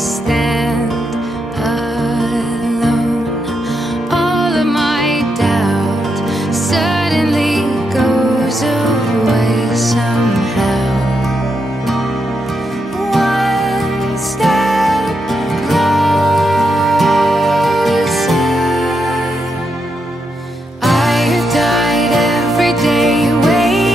stand.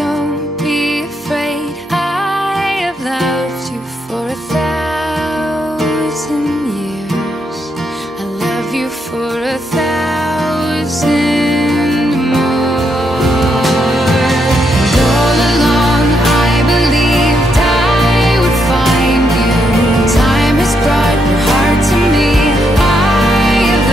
Don't be afraid, I have loved you for a thousand years. I love you for a thousand